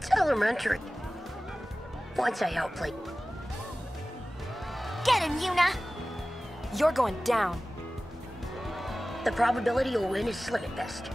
it's elementary. Once I outplayed. Get him, Yuna! You're going down. The probability you'll win is slim at best.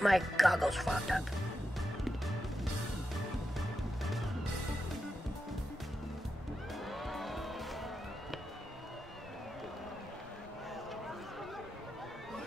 My goggles fogged up.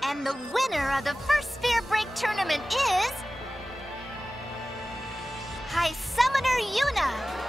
And the winner of the first Sphere Break tournament is... High Summoner Yuna!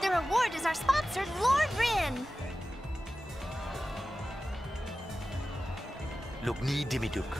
The reward is our sponsor, Lord Rin. me, Dimiduk.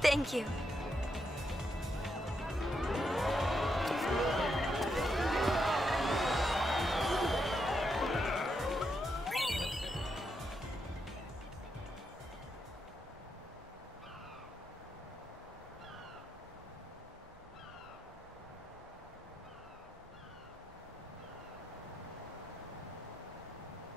Thank you.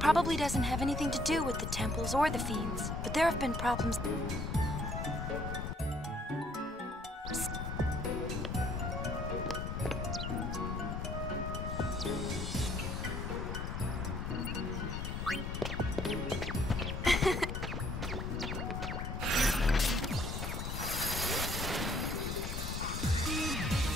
Probably doesn't have anything to do with the temples or the fiends, but there have been problems.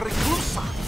Reclusa.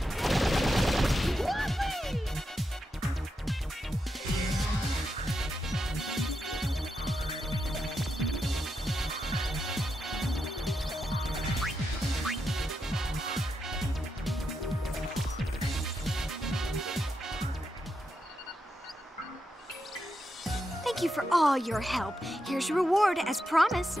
Thank you for all your help. Here's your reward as promised.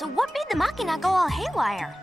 So what made the Machina go all haywire?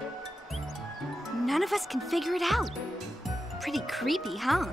None of us can figure it out. Pretty creepy, huh?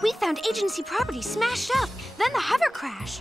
We found agency property smashed up, then the hover crash.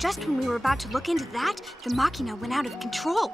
Just when we were about to look into that, the Machina went out of control.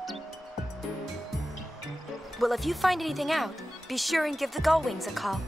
Well, if you find anything out, be sure and give the Gullwings a call.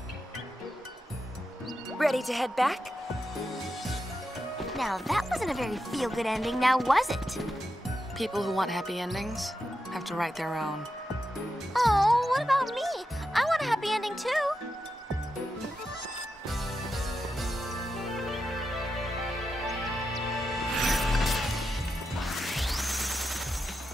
Ready to head back? Now, that wasn't a very feel-good ending, now was it? People who want happy endings have to write their own. Oh, what about me? I want a happy ending too.